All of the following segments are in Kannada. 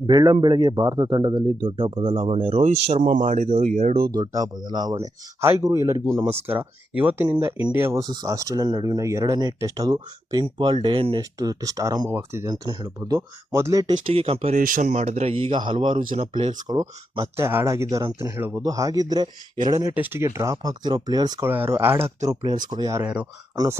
ಬೆಳ್ಳಂಬೆಳಗ್ಗೆ ಭಾರತ ತಂಡದಲ್ಲಿ ದೊಡ್ಡ ಬದಲಾವಣೆ. ರೋಹಿತ್ ಶರ್ಮಾ ಮಾಡಿದರು ಎರಡು ದೊಡ್ಡ ಬದಲಾವಣೆ. ಹಾಯ್ ಗುರು, ಎಲ್ಲರಿಗೂ ನಮಸ್ಕಾರ. ಇವತ್ತಿನಿಂದ ಇಂಡಿಯಾ ವರ್ಸಸ್ ಆಸ್ಟ್ರೇಲಿಯಾ ನಡುವಿನ ಎರಡನೇ ಟೆಸ್ಟ್, ಅದು pink ball day next test ಆರಂಭವಾಗ್ತಿದೆ ಅಂತಲೇ ಹೇಳ್ಬೋದು. ಮೊದಲೇ ಟೆಸ್ಟಿಗೆ ಕಂಪ್ಯಾರಿಸನ್ ಮಾಡಿದ್ರೆ ಈಗ ಹಲವಾರು ಜನ ಪ್ಲೇಯರ್ಸ್ಗಳು ಮತ್ತೆ ಆ್ಯಡ್ ಆಗಿದ್ದಾರೆ ಅಂತಲೇ ಹೇಳ್ಬೋದು. ಹಾಗಿದ್ದರೆ ಎರಡನೇ ಟೆಸ್ಟಿಗೆ ಡ್ರಾಪ್ ಆಗ್ತಿರೋ ಪ್ಲೇಯರ್ಸ್ಗಳು ಯಾರು ಆ್ಯಡ್ ಆಗ್ತಿರೋ ಪ್ಲೇಯರ್ಸ್ಗಳು ಯಾರು ಯಾರು ಅನ್ನೋ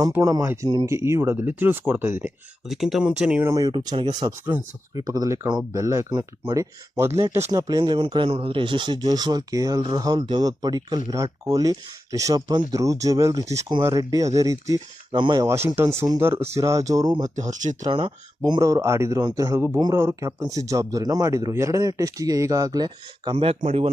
ಸಂಪೂರ್ಣ ಮಾಹಿತಿ ನಿಮಗೆ ಈ ವಿಡಿಯೋದಲ್ಲಿ ತಿಳಿಸ್ಕೊಡ್ತಾ ಇದ್ದೀನಿ. ಅದಕ್ಕಿಂತ ಮುಂಚೆ ನೀವು ನಮ್ಮ ಯೂಟ್ಯೂಬ್ ಚಾನಲ್ಗೆ ಸಬ್ಸ್ಕ್ರೈಬ್ ಸಬ್ಸ್ಕ್ರೈಬ್ ಪಕ್ಕದಲ್ಲಿ ಕಾಣೋ ಬೆಲ್ ಐಕನ್ನ ಕ್ಲಿಕ್ ಮಾಡಿ. ಮೊದಲನೇ ಟೆಸ್ಟ್ನ ಪ್ಲೇಯಿಂಗ್ ಲೆವೆನ್ ಕಡೆ ನೋಡಿದ್ರೆ ಯಶಸ್ವಿ ಜೈಸ್ವಾಲ್ ಕೆ ಎಲ್ ರಾಹುಲ್ ದೇವದತ್ ಪಡಿಕಲ್ ವಿರಾಟ್ ಕೊಹ್ಲಿ, ರಿಷಬ್ ಪಂತ್, ಧ್ರುವ್ ಜುವೆಲ್ ನಿತೀಶ್ ಕುಮಾರ್ ರೆಡ್ಡಿ ಅದೇ ರೀತಿ ನಮ್ಮ ವಾಷಿಂಗ್ಟನ್ ಸುಂದರ್, ಸಿರಾಜ್ ಅವರು ಮತ್ತು ಹರ್ಷಿತ್ ರಾಣ ಬುಮ್ರಾ ಅವರು ಆಡಿದರು ಅಂತ ಹೇಳ್ಬೋದು. ಬುಮ್ರಾ ಅವರು ಕ್ಯಾಪ್ಟನ್ಸಿ ಜವಾಬ್ದಾರಿನ ಮಾಡಿದರು. ಎರಡನೇ ಟೆಸ್ಟಿಗೆ ಈಗಾಗಲೇ ಕಮ್ಬ್ಯಾಕ್ ಮಾಡಿರುವ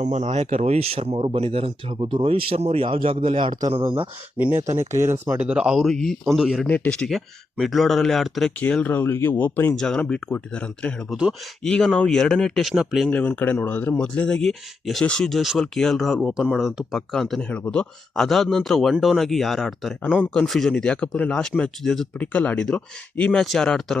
ನಮ್ಮ ನಾಯಕ ರೋಹಿತ್ ಶರ್ಮಾ ಅವರು ಬಂದಿದ್ದಾರೆ ಅಂತ ಹೇಳ್ಬೋದು. ರೋಹಿತ್ ಶರ್ಮಾ ಅವರು ಯಾವ ಜಾಗದಲ್ಲಿ ಆಡ್ತಾರೆ ಅನ್ನೋದನ್ನ ನಿನ್ನೆ ತಾನೇ ಕ್ಲಿಯರೆನ್ಸ್ ಮಾಡಿದ್ದಾರೆ. ಅವರು ಈ ಒಂದು ಎರಡನೇ ಟೆಸ್ಟಿಗೆ ಮಿಡ್ಲ್ ಆರ್ಡರಲ್ಲಿ ಆಡ್ತಾರೆ. ಕೆ ಎಲ್ ರಾಹುಲ್ಗೆ ಓಪನಿಂಗ್ ಜಾಗನ ಬಿಟ್ಕೊಟ್ಟಿದ್ದಾರೆ ಅಂತಲೇ ಹೇಳ್ಬೋದು. ಈಗ ನಾವು ಎರಡನೇ ಟೆಸ್ಟ್ನ ಪ್ಲೇಯಿಂಗ್ ಲೆವೆನ್ ಕಡೆ ನೋಡೋದ್ರೆ ಮೊದಲನೇದಾಗಿ Yashasvi Jaiswal K L Rahul open ಮಾಡೋದಂತೂ ಪಕ್ಕ ಅಂತಲೇ ಹೇಳ್ಬೋದು. ಅದಾದ ನಂತರ ಒನ್ ಡೌನ್ ಆಗಿ ಯಾರು ಆಡ್ತಾರೆ? ಅನ್ನೋ ಒಂದು ಕನ್ಫ್ಯೂಷನ್ ಇದೆ. ಯಾಕಪ್ಪ ಅಂದರೆ ಲಾಸ್ಟ್ ಮ್ಯಾಚ್ ದೇವದತ್ ಪಟಿಕಲ್ ಆಡಿದ್ರು. ಈ ಮ್ಯಾಚ್ ಯಾರು ಆಡ್ತಾರೆ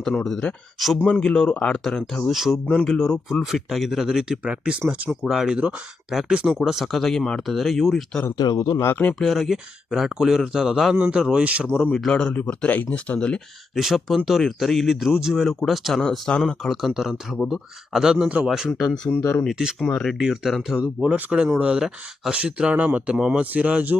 ಅಂತ ನೋಡಿದ್ರೆ ಶುಭ್ಮನ್ ಗಿಲ್ ಅವರು ಆಡ್ತಾರೆ ಅಂತ ಹೇಳ್ಬೋದು. ಶುಭ್ಮನ್ ಗಿಲ್ ಅವರು ಫುಲ್ ಫಿಟ್ ಆಗಿದ್ದಾರೆ ಅದೇ ರೀತಿ ಪ್ರಾಕ್ಟೀಸ್ ಮ್ಯಾಚ್ನು ಕೂಡ ಆಡಿದ್ರು. ಪ್ರಾಕ್ಟೀಸ್ನು ಕೂಡ ಸಖತ್ತಾಗಿ ಮಾಡ್ತಾ ಇದ್ದಾರೆ ಇವ್ರು ಇರ್ತಾರೆ ಅಂತ ಹೇಳ್ಬೋದು. ನಾಲ್ಕನೇ ಪ್ಲೇಯರ್ ಆಗಿ ವಿರಾಟ್ ಕೊಹ್ಲಿ ಅವರು ಇರ್ತಾರೆ. ಅದಾದ ನಂತರ ರೋಹಿತ್ ಶರ್ಮಾ ಅವರು ಮಿಡ್ಲ್ ಆರ್ಡರಲ್ಲಿ ಬರ್ತಾರೆ. ಐದನೇ ಸ್ಥಾನದಲ್ಲಿ ರಿಷಬ್ ಪಂತ್ ಅವರು ಇರ್ತಾರೆ. ಇಲ್ಲಿ ಧ್ರುವ್ ಜುವೆಲು ಕೂಡ ಸ್ಥಾನ ಸ್ಥಾನನ ಕಳ್ಕೊಂತಾರೆ ಅಂತ ಹೇಳ್ಬೋದು. ಅದಾದ ನಂತರ ವಾಷಿಂಗ್ಟನ್ ಸುಂದರ್ ನಿತೀಶ್ ಕುಮಾರ್ ರೆಡ್ಡಿ ಇರ್ತಾರೆ ಅಂತ ಹೇಳ್ಬೋದು. ಬೌಲರ್ಸ್ ಕಡೆ ನೋಡೋದಾದ್ರೆ ಹರ್ಷಿತ್ ರಾಣಾ ಮತ್ತು ಮೊಹಮ್ಮದ್ ಸಿರಾಜು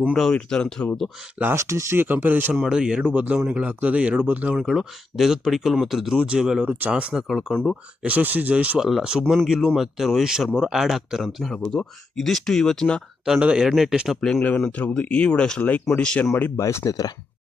ಬುಮ್ರಾ ಅವರು ಇರ್ತಾರೆ ಅಂತ ಹೇಳ್ಬೋದು. ಲಾಸ್ಟ್ ಇನ್ಸ್ಟಿಗೆ ಕಂಪ್ಯಾರಿಸನ್ ಮಾಡಿದ್ರೆ ಎರಡು ಬದಲಾವಣೆಗಳು ಆಗ್ತದೆ. ಎರಡು ಬದಲಾವಣೆಗಳು ದೇವದತ್ ಪಡಿಕಲ್ ಮತ್ತು ಧ್ರುವ್ ಜೇವಾಲ್ ಅವರು ಚಾನ್ಸ್ನ ಕಳ್ಕೊಂಡು ಯಶಸ್ವಿ ಅಲ್ಲ, ಶುಭ್ಮನ್ ಗಿಲ್ಲು ಮತ್ತು ರೋಹಿತ್ ಶರ್ಮಾ ಅವರು ಆ್ಯಡ್ ಆಗ್ತಾರೆ ಅಂತ ಹೇಳ್ಬೋದು. ಇದಿಷ್ಟು ಇವತ್ತಿನ ತಂಡದ ಎರಡನೇ ಟೆಸ್ಟ್ನ ಪ್ಲೇಯಿಂಗ್ ಲೆವೆನ್ ಅಂತ ಹೇಳ್ಬೋದು. ಈ ವಿಡಿಯೋ ಲೈಕ್ ಮಾಡಿ ಶೇರ್ ಮಾಡಿ ಬಾಯ್ ಸ್ನೇಹಿತರೆ.